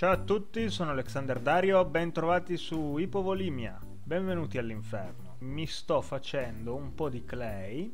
Ciao a tutti, sono Alexander Dario, bentrovati su Ipovolimia, benvenuti all'inferno. Mi sto facendo un po' di clay,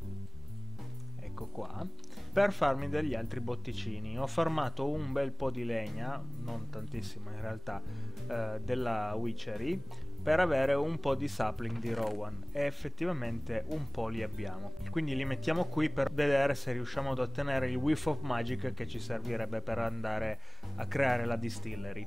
ecco qua, per farmi degli altri botticini. Ho farmato un bel po' di legna, non tantissimo in realtà, eh, della Witchery, per avere un po' di sapling di Rowan e effettivamente un po' li abbiamo. Quindi li mettiamo qui per vedere se riusciamo ad ottenere il Whiff of Magic che ci servirebbe per andare a creare la distillery.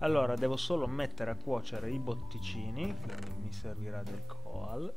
Allora devo solo mettere a cuocere i botticini, quindi mi servirà del coal.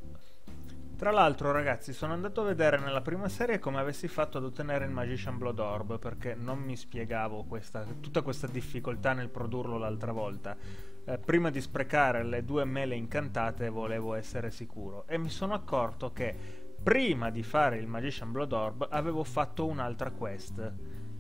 Tra l'altro ragazzi sono andato a vedere nella prima serie come avessi fatto ad ottenere il Magician Blood Orb perché non mi spiegavo questa, tutta questa difficoltà nel produrlo l'altra volta eh, prima di sprecare le due mele incantate volevo essere sicuro. E mi sono accorto che prima di fare il Magician Blood Orb avevo fatto un'altra quest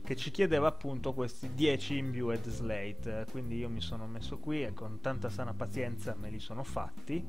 che ci chiedeva appunto questi 10 imbued slate. Quindi io mi sono messo qui e con tanta sana pazienza me li sono fatti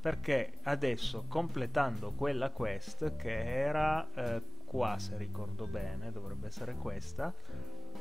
perché adesso completando quella quest che era eh, qua se ricordo bene dovrebbe essere questa.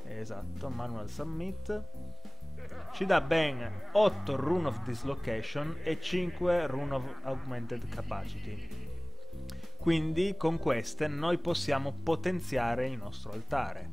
Esatto manual submit ci dà ben 8 Rune of Dislocation e 5 Rune of Augmented Capacity. Quindi con queste noi possiamo potenziare il nostro altare.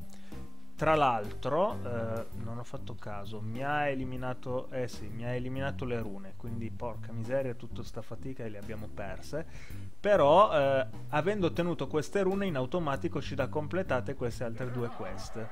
Tra l'altro, eh, non ho fatto caso, mi ha eliminato, eh sì, mi ha eliminato le rune, quindi porca miseria, tutta sta fatica e le abbiamo perse. Però, eh, avendo ottenuto queste rune, in automatico ci dà completate queste altre due quest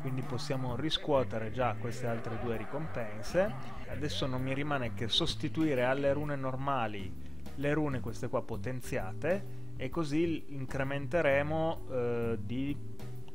quindi possiamo riscuotere già queste altre due ricompense. Adesso non mi rimane che sostituire alle rune normali le rune queste qua potenziate e così incrementeremo eh, di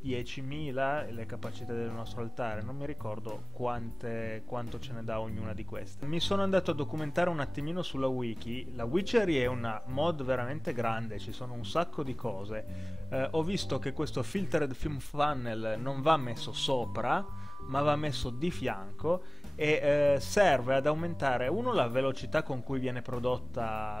10.000 le capacità del nostro altare, non mi ricordo quante, quanto ce ne dà ognuna di queste. Mi sono andato a documentare un attimino sulla wiki, la Witchery è una mod veramente grande, ci sono un sacco di cose. Eh, ho visto che questo filtered film funnel non va messo sopra, ma va messo di fianco e eh, serve ad aumentare uno la velocità con cui viene prodotta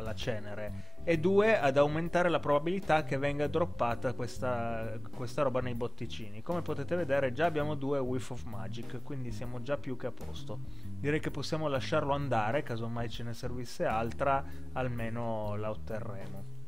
la cenere e due ad aumentare la probabilità che venga droppata questa, questa roba nei botticini. Come potete vedere già abbiamo due Whiff of Magic, quindi siamo già più che a posto. Direi che possiamo lasciarlo andare, casomai ce ne servisse altra, almeno la otterremo.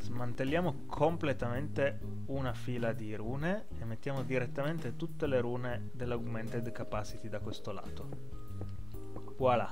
Smantelliamo completamente una fila di rune e mettiamo direttamente tutte le rune dell'augmented capacity da questo lato. Voilà.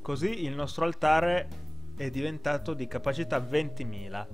Così il nostro altare è diventato di capacità 20.000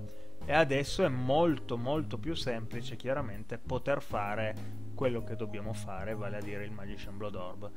e adesso è molto molto più semplice chiaramente poter fare quello che dobbiamo fare, vale a dire il Magician Blood Orb.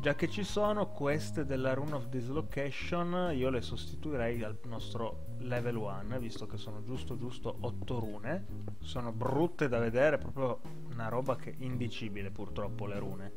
Già che ci sono queste della Rune of Dislocation, io le sostituirei al nostro level 1, visto che sono giusto giusto 8 rune. Sono brutte da vedere, proprio una roba che è indicibile purtroppo le rune.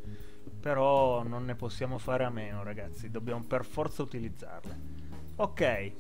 Però non ne possiamo fare a meno ragazzi, dobbiamo per forza utilizzarle. Ok,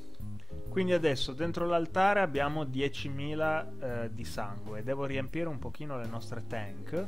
quindi adesso dentro l'altare abbiamo 10.000 eh, di sangue. Devo riempire un pochino le nostre tank.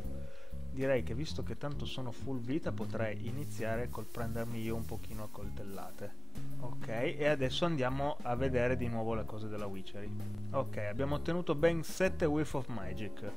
Direi che visto che tanto sono full vita potrei iniziare col prendermi io un pochino a coltellate. Ok, e adesso andiamo a vedere di nuovo le cose della Witchery. Ok, abbiamo ottenuto ben 7 Whiff of Magic.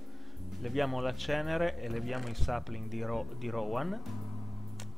Leviamo la cenere e leviamo i sapling di, Ro di Rowan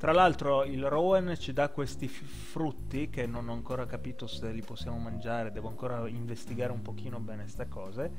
tra l'altro il Rowan ci dà questi frutti che non ho ancora capito se li possiamo mangiare, devo ancora investigare un pochino bene queste cose.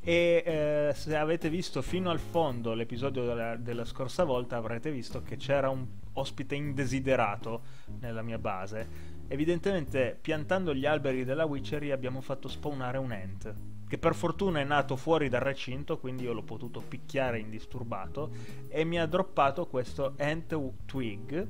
E eh, se avete visto fino al fondo l'episodio della, della scorsa volta avrete visto che c'era un ospite indesiderato nella mia base. Evidentemente piantando gli alberi della Witchery abbiamo fatto spawnare un ant che per fortuna è nato fuori dal recinto, quindi io l'ho potuto picchiare indisturbato, e mi ha droppato questo Ant Twig,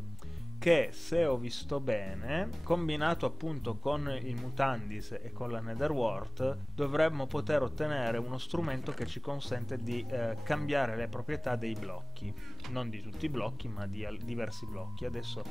che se ho visto bene, combinato appunto con il Mutandis e con la Netherwort, dovremmo poter ottenere uno strumento che ci consente di eh, cambiare le proprietà dei blocchi. Non di tutti i blocchi, ma di diversi blocchi. Adesso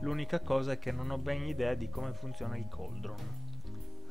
l'unica cosa è che non ho ben idea di come funziona il Cauldron.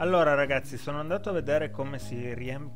Allora ragazzi, sono andato a vedere come si,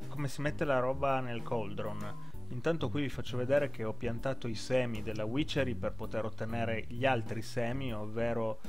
come si mette la roba nel cauldron. Intanto qui vi faccio vedere che ho piantato i semi della Witchery per poter ottenere gli altri semi, ovvero...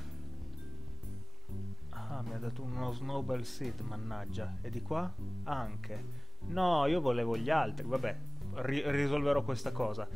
Ah, mi ha dato uno Snowball Seed, mannaggia. E di qua? Anche. No, io volevo gli altri, vabbè, ri risolverò questa cosa.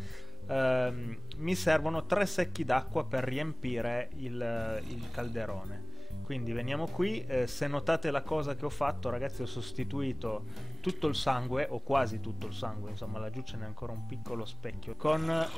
Ehm, mi servono tre secchi d'acqua per riempire il, il calderone. Quindi veniamo qui eh, se notate la cosa che ho fatto ragazzi ho sostituito tutto il sangue o quasi tutto il sangue insomma laggiù ce n'è ancora un piccolo specchio con,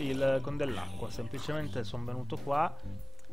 con dell'acqua. Semplicemente sono venuto qua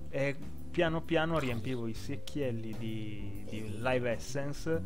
e piano piano riempivo i secchielli di, di live essence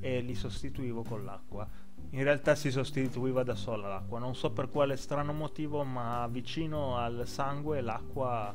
e li sostituivo con l'acqua in realtà si sostituiva da sola l'acqua non so per quale strano motivo ma vicino al sangue l'acqua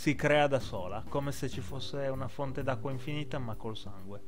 si crea da sola, come se ci fosse una fonte d'acqua infinita ma col sangue.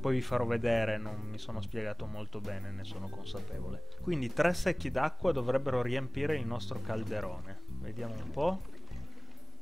Poi vi farò vedere, non mi sono spiegato molto bene, ne sono consapevole. Quindi tre secchi d'acqua dovrebbero riempire il nostro calderone. Vediamo un po'.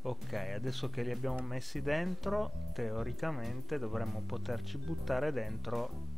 Ok, adesso che li abbiamo messi dentro, teoricamente dovremmo poterci buttare dentro,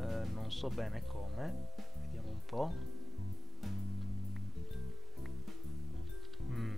eh, non so bene come, vediamo un po'. Mm.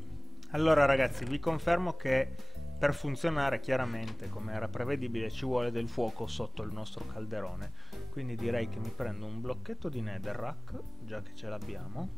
Allora ragazzi, vi confermo che per funzionare chiaramente, come era prevedibile, ci vuole del fuoco sotto il nostro calderone. Quindi direi che mi prendo un blocchetto di netherrack, già che ce l'abbiamo,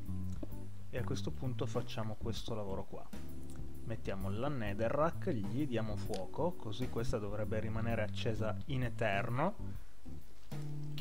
e a questo punto facciamo questo lavoro qua. Mettiamo la netherrack, gli diamo fuoco, così questa dovrebbe rimanere accesa in eterno.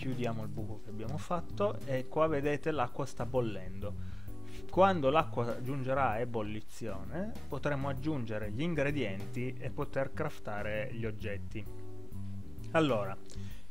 Chiudiamo il buco che abbiamo fatto e qua vedete l'acqua sta bollendo quando l'acqua giungerà a ebollizione potremo aggiungere gli ingredienti e poter craftare gli oggetti. Allora,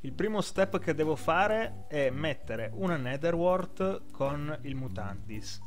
il primo step che devo fare è mettere una netherwort con il mutandis.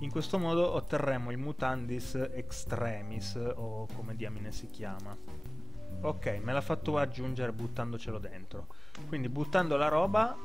In questo modo otterremo il mutandis extremis o come diamine si chiama. Ok, me l'ha fatto aggiungere buttandocelo dentro. Quindi buttando la roba,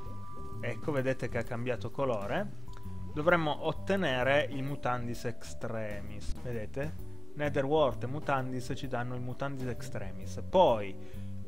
ecco vedete che ha cambiato colore. Dovremmo ottenere il mutandis extremis vedete? Netherwort e mutandis ci danno il mutandis extremis. Poi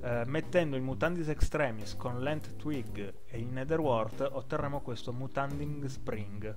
eh, mettendo il mutandis extremis con lent twig e il netherwort otterremo questo mutanding spring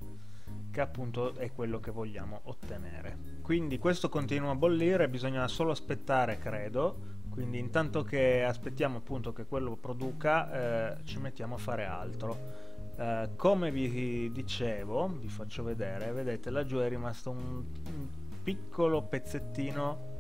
che appunto è quello che vogliamo ottenere. Quindi questo continua a bollire bisogna solo aspettare credo quindi intanto che aspettiamo appunto che quello produca eh, ci mettiamo a fare altro Uh, come vi dicevo, vi faccio vedere, vedete laggiù è rimasto un, un, piccolo pezzettino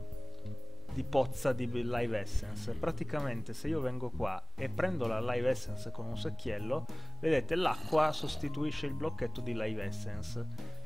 di pozza di Live Essence. Praticamente se io vengo qua e prendo la Live Essence con un secchiello, vedete l'acqua sostituisce il blocchetto di Live Essence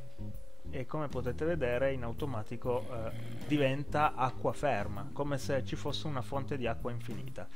e come potete vedere in automatico uh, diventa acqua ferma, come se ci fosse una fonte di acqua infinita.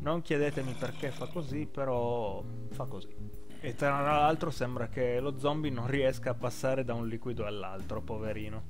Non chiedetemi perché fa così, però fa così. E tra l'altro sembra che lo zombie non riesca a passare da un liquido all'altro, poverino.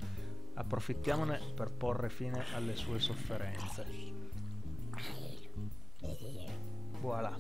Approfittiamone per porre fine alle sue sofferenze. Voilà.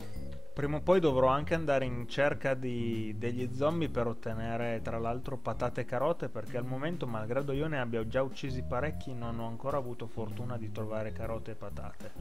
Prima o poi dovrò anche andare in cerca di, degli zombie per ottenere tra l'altro patate e carote perché al momento malgrado io ne abbia già uccisi parecchi non ho ancora avuto fortuna di trovare carote e patate.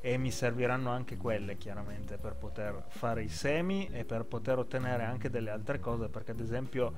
E mi serviranno anche quelle chiaramente per poter fare i semi e per poter ottenere anche delle altre cose perché ad esempio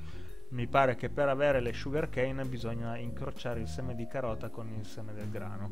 mi pare che per avere le sugar cane bisogna incrociare il seme di carota con il seme del grano.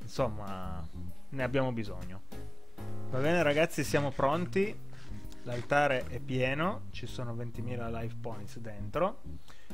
Insomma ne abbiamo bisogno va bene ragazzi siamo pronti l'altare è pieno ci sono 20.000 life points dentro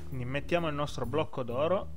quindi mettiamo il nostro blocco d'oro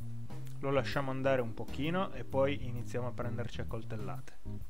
lo lasciamo andare un pochino e poi iniziamo a prenderci a coltellate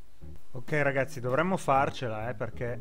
Ok ragazzi, dovremmo farcela eh, perché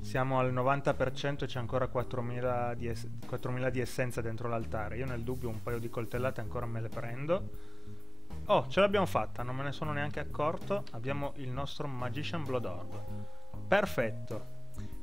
siamo al 90% e c'è ancora 4000 di, 4000 di essenza dentro l'altare. Io nel dubbio un paio di coltellate ancora me le prendo. Oh, ce l'abbiamo fatta, non me ne sono neanche accorto. Abbiamo il nostro Magician Blood Orb. Perfetto.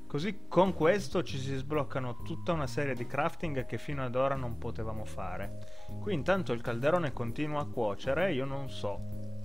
Così con questo ci si sbloccano tutta una serie di crafting che fino ad ora non potevamo fare. Qui intanto il calderone continua a cuocere, io non so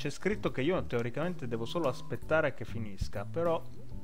c'è scritto che io teoricamente devo solo aspettare che finisca, però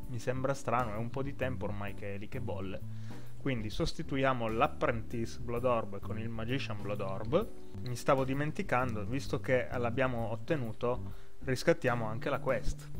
mi sembra strano, è un po' di tempo ormai che è lì che bolle. Quindi sostituiamo l'Apprentice Blood Orb con il Magician Blood Orb. Mi stavo dimenticando, visto che l'abbiamo ottenuto, riscattiamo anche la quest.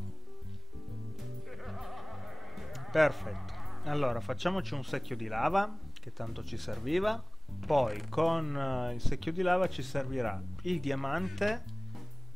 Perfetto. Allora, facciamoci un secchio di lava, che tanto ci serviva. Poi con uh, il secchio di lava ci servirà il diamante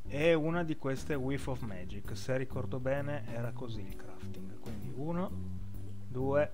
è una di queste Whiff of Magic se ricordo bene era così il crafting quindi 1 2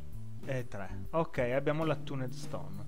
e 3. Ok, abbiamo la Tuned Stone.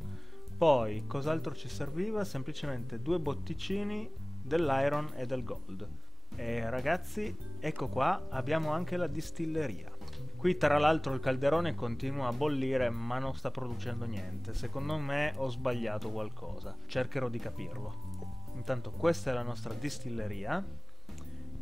Poi, cos'altro ci serviva? Semplicemente due botticini dell'iron e del gold. E ragazzi, ecco qua, abbiamo anche la distilleria. Qui tra l'altro il calderone continua a bollire ma non sta producendo niente. Secondo me ho sbagliato qualcosa. Cercherò di capirlo. Intanto questa è la nostra distilleria.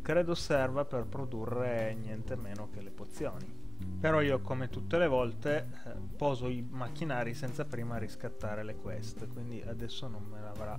Credo serva per produrre niente meno che le pozioni. Però io come tutte le volte eh, poso i macchinari senza prima riscattare le quest, quindi adesso non me l'avrà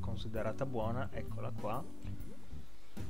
considerata buona, eccola qua.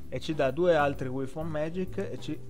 E ci dà due altri With on Magic e ci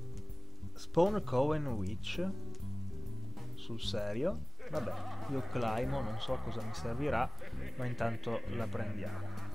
Spawn Coven Witch sul serio. Vabbè, io climo, non so cosa mi servirà, ma intanto la prendiamo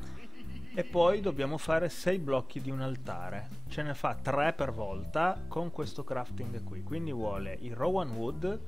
e poi dobbiamo fare 6 blocchi di un altare. Ce ne fa 3 per volta con questo crafting qui. Quindi vuole il Rowan Wood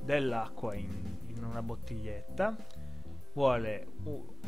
dell'acqua in, in, una bottiglietta. Vuole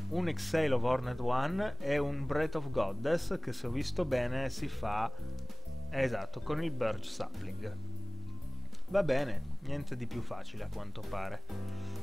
un Exhale of Horned One e un Breath of Goddess che se ho visto bene si fa esatto con il Birch Sapling va bene niente di più facile a quanto pare.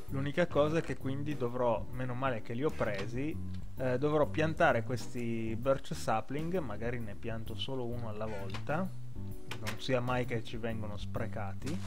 L'unica cosa è che quindi dovrò meno male che li ho presi eh, dovrò piantare questi birch sapling magari ne pianto solo uno alla volta non sia mai che ci vengono sprecati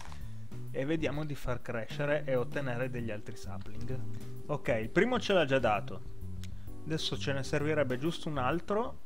e vediamo di far crescere e ottenere degli altri sapling. Ok il primo ce l'ha già dato. Adesso ce ne servirebbe giusto un altro.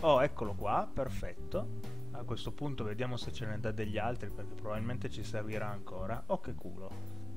Oh eccolo qua perfetto a questo punto vediamo se ce ne dà degli altri perché probabilmente ci servirà ancora. Oh che culo.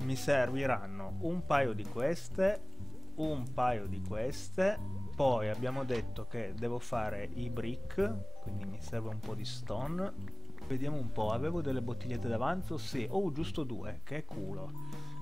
Mi serviranno un paio di queste un paio di queste. Poi abbiamo detto che devo fare i brick quindi mi serve un po' di stone. Vediamo un po' avevo delle bottigliette d'avanzo? sì, oh giusto due, che culo.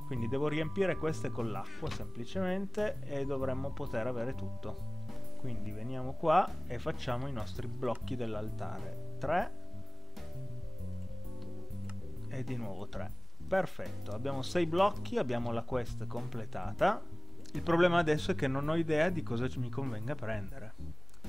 Quindi devo riempire queste con l'acqua semplicemente e dovremmo poter avere tutto. Quindi veniamo qua e facciamo i nostri blocchi dell'altare 3 e di nuovo 3 perfetto, abbiamo 6 blocchi, abbiamo la quest completata il problema adesso è che non ho idea di cosa mi convenga prendere.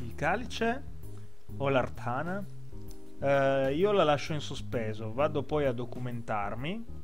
Il calice o l'artana? Eh, io la lascio in sospeso, vado poi a documentarmi.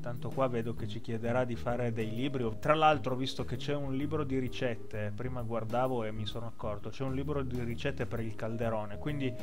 Tanto qua vedo che ci chiederà di fare dei libri. Tra l'altro, visto che c'è un libro di ricette, prima guardavo e mi sono accorto, c'è un libro di ricette per il calderone, quindi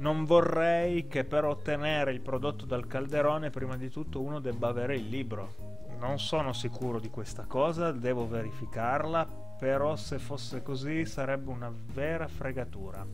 non vorrei che per ottenere il prodotto dal calderone, prima di tutto uno debba avere il libro non sono sicuro di questa cosa, devo verificarla, però se fosse così sarebbe una vera fregatura.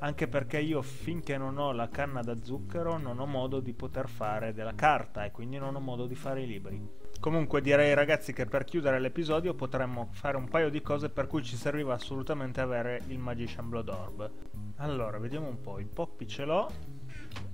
Anche perché io finché non ho la canna da zucchero non ho modo di poter fare della carta e quindi non ho modo di fare i libri. Comunque direi ragazzi che per chiudere l'episodio potremmo fare un paio di cose per cui ci serviva assolutamente avere il Magician Blood Orb. Allora, vediamo un po', il Poppy ce l'ho,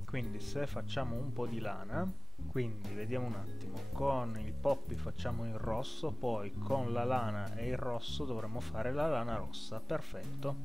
quindi se facciamo un po' di lana quindi vediamo un attimo. Con il poppy facciamo il rosso poi con la lana e il rosso dovremmo fare la lana rossa. Perfetto.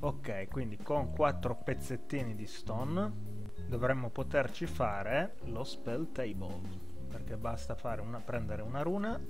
Ok quindi con quattro pezzettini di stone dovremmo poterci fare lo spell table perché basta una, prendere una runa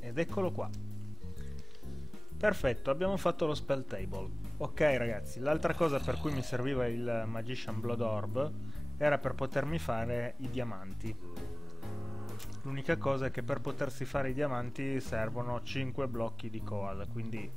ed eccolo qua perfetto abbiamo fatto lo spell table ok ragazzi l'altra cosa per cui mi serviva il magician blood orb era per potermi fare i diamanti. L'unica cosa è che per potersi fare i diamanti servono 5 blocchi di coal, quindi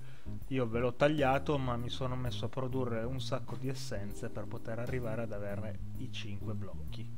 io ve l'ho tagliato ma mi sono messo a produrre un sacco di essenze per poter arrivare ad avere i 5 blocchi.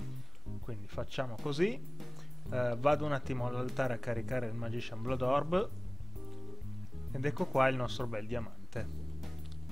Quindi facciamo così, eh, vado un attimo all'altare a caricare il Magician Blood Orb ed ecco qua il nostro bel diamante.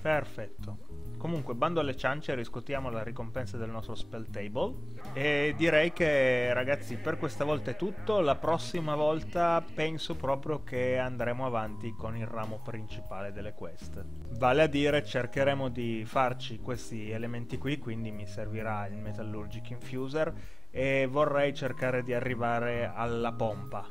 Perfetto. Comunque, bando alle ciance, riscuotiamo la ricompensa del nostro spell table. E direi che, ragazzi, per questa volta è tutto. La prossima volta penso proprio che andremo avanti con il ramo principale delle quest. Vale a dire, cercheremo di farci questi elementi qui, quindi mi servirà il Metallurgic Infuser e vorrei cercare di arrivare alla pompa,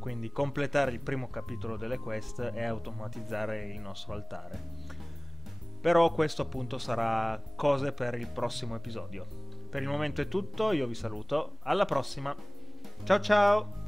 quindi completare il primo capitolo delle quest e automatizzare il nostro altare. Però questo appunto sarà cose per il prossimo episodio. Per il momento è tutto, io vi saluto, alla prossima. Ciao ciao!